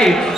life.